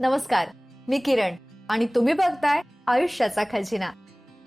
नमस्कार मी किरण आणि तुम्ही बघताय आयुष्याचा खजिना.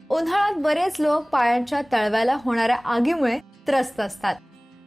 उन्हाळ्यात बरेच लोक पायांच्या तळव्याला होणाऱ्या आगीमुळे त्रस्त असतात.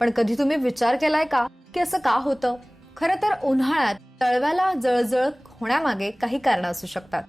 पण कधी तुम्ही विचार केलाय का की असं का होतं? खरं तर उन्हाळ्यात तळव्याला जळजळ होण्यामागे काही कारण असू शकतात.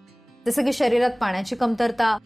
जसं की शरीरात पाण्याची कमतरता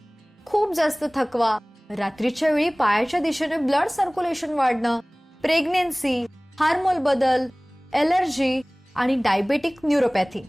खूप जास्त थकवा रात्रीच्या वेळी पायाच्या दिशेने ब्लड सर्क्युलेशन वाढणं प्रेग्नेन्सी हार्मोन बदल एलर्जी आणि डायबेटिक न्यूरोपॅथी.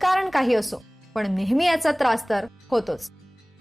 कारण काही असो पण नेहमी याचा त्रास तर होतोच.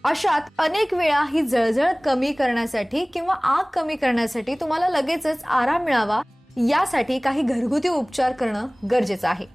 अशात अनेक वेळा ही जळजळ कमी करण्यासाठी किंवा आग कमी करण्यासाठी तुम्हाला लगेचच आराम मिळावा यासाठी काही घरगुती उपचार करणं गरजेचं आहे.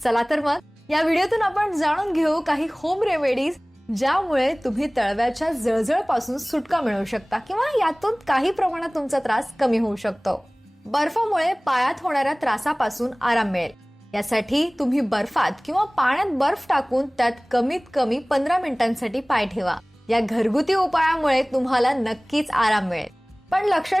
चला तर मग या व्हिडिओतून आपण जाणून घेऊ काही होम रेमेडीज ज्यामुळे तुम्ही तळव्याच्या जळजळपासून सुटका मिळवू शकता किंवा यातून काही प्रमाणात तुमचा त्रास कमी होऊ शकतो. बर्फामुळे पायात होणाऱ्या त्रासापासून आराम मिळेल. यासाठी तुम्ही बर्फात किंवा पाण्यात बर्फ टाकून त्यात कमीत कमी पंधरा मिनिटांसाठी पाय ठेवा. या घरगुती उपायामुळे तुम्हाला नक्कीच आराम मिळेल. पण लक्षात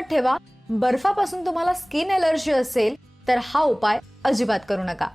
ठेवा बर्फापासून तुम्हाला स्किन एलर्जी असेल तर हा उपाय अजिबात करू नका.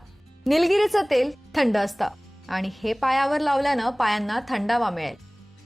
निलगिरीचं तेल थंड असतं आणि हे पायावर लावल्यानं पायांना थंडावा मिळेल.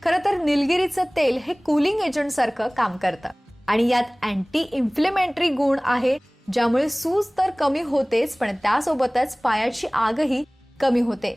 खरं तर निलगिरीचं तेल हे कुलिंग एजंट सारखं काम करतं. आणि यात अँटी इन्फ्लेमेंटरी गुण आहे ज्यामुळे सूज तर कमी होतेच पण त्यासोबतच पायाची आगही कमी होते.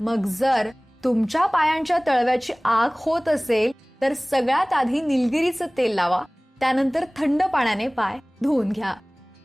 मग जर तुमच्या पायांच्या तळव्याची आग होत असेल तर सगळ्यात आधी निलगिरीचं तेल लावा. त्यानंतर थंड पाण्याने पाय धुवून घ्या.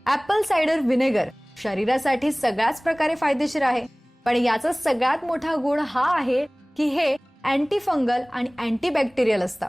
ऍपल सायडर व्हिनेगर शरीरासाठी सगळ्याच प्रकारे फायदेशीर आहे. पण याचा सगळ्यात मोठा गुण हा आहे की हे अँटी फंगल आणि अँटीबॅक्टेरियल असतं.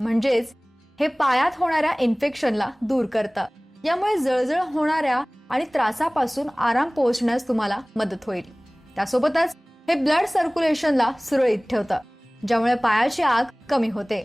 म्हणजेच हे पायात होणाऱ्या इन्फेक्शनला दूर करतं. यामुळे जळजळ होणाऱ्या आणि त्रासापासून आराम पोहोचण्यास तुम्हाला मदत होईल. त्यासोबतच हे ब्लड सर्क्युलेशनला सुरळीत ठेवतं ज्यामुळे पायाची आग कमी होते.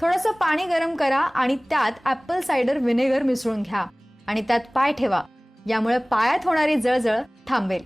थोडंसं पाणी गरम करा आणि त्यात ऍपल सायडर व्हिनेगर मिसळून घ्या आणि त्यात पाय ठेवा यामुळे पायात होणारी जळजळ थांबेल.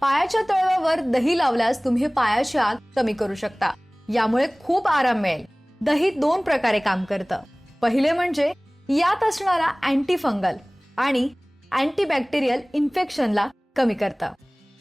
पायाच्या तळव्यावर दही लावल्यास तुम्ही पायाची आग कमी करू शकता यामुळे खूप आराम मिळेल. दही दोन प्रकारे काम करतं. पहिले म्हणजे यात असणारा अँटी फंगल आणि अँटीबॅक्टेरियल इन्फेक्शनला कमी करतं.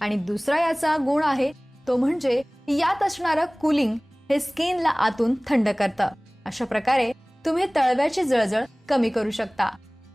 आणि दुसरा याचा गुण आहे तो म्हणजे यात असणारं कुलिंग हे स्किनला आतून थंड करतं. अशा प्रकारे तुम्ही तळव्याची जळजळ कमी करू शकता.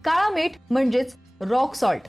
काळा मीठ म्हणजेच रॉक सॉल्ट.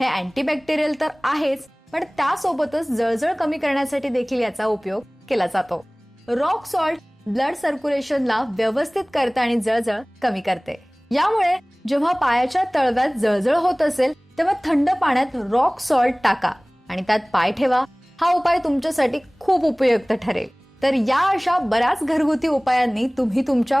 हे अँटीबॅक्टेरियल तर आहेच पण त्यासोबतच जळजळ कमी करण्यासाठी देखील याचा उपयोग केला जातो. रॉक सॉल्ट ब्लड सर्क्युलेशनला व्यवस्थित करते आणि जळजळ कमी करते. यामुळे जेव्हा पायाच्या तळव्यात जळजळ होत असेल तेव्हा थंड पाण्यात रॉक सॉल्ट टाका. आणि त्यात पाय ठेवा. हा उपाय तुमच्यासाठी खूप उपयुक्त ठरेल. तर या अशा बऱ्याच घरगुती उपायांनी तुम्ही तुमच्या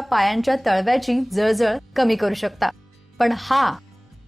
पायांच्या तळव्याची जळजळ कमी करू शकता. पण हा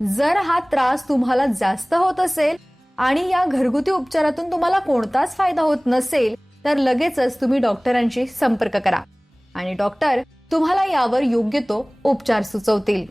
जर हा त्रास तुम्हाला जास्त होत असेल आणि या घरगुती उपचारातून तुम्हाला कोणताच फायदा होत नसेल तर लगेचच तुम्ही डॉक्टरांशी संपर्क करा. आणि डॉक्टर तुम्हाला यावर योग्य तो उपचार सुचवतील.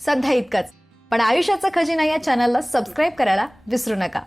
सध्या इतकंच. पण आयुष्याचा खजिना या चॅनलला सबस्क्राईब करायला विसरू नका.